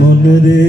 মনরে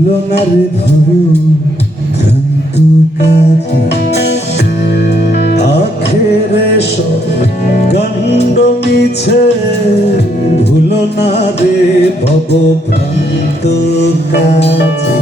ভুলনারে ধরু ভ্রান্ত কাছে আখেরে সব কাণ্ড পিছে নারে ভবভ্রান্ত কাজে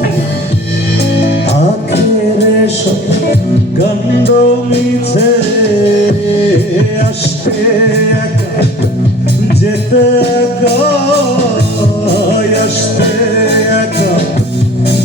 আখেরে সব মিছে আসতে যেতে আসতে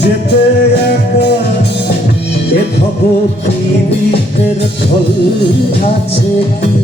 যেতে এ ভব ফল আছে কি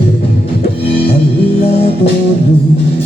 আল্লাহ বলুন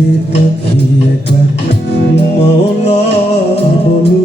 মনের পাখি একবার মাওলা বলু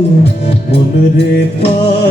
মনরে পাখি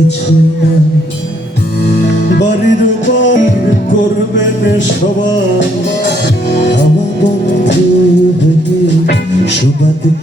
সুবাদ কিছুই না বাড়ির বাইর করবেন সবাই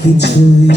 কিছুই।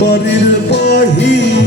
বাড়ির বাহির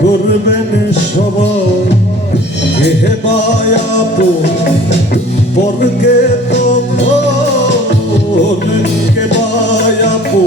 করবেন সবাই কে বায়াপো পরকে তখন কে বায়াপো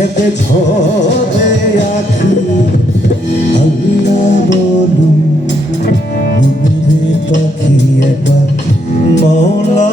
খেতে ঝরে আখি আল্লাহ বলুন মনে পাখি এবার মৌলা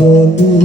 বলুন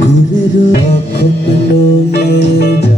ঘুরের এখন লয়ে যা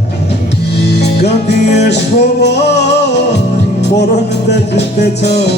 কাঁদিয়ে সবাই পরন দেখতে চাও।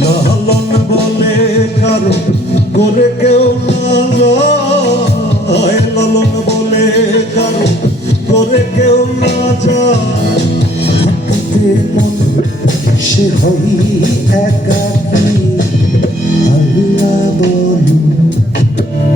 লালন বলে কারও করে কেউ কেউ না যায়। থাকতে মন সে হই একাকী। আল্লাহ বলুন,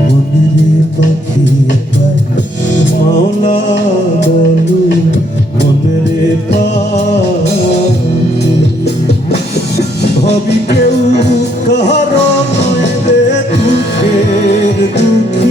মনের পাখি মাওলা বলু মনের ভাবি কেউ কাহার দুঃখের দুঃখ।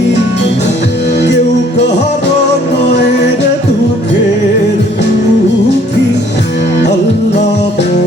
trouble.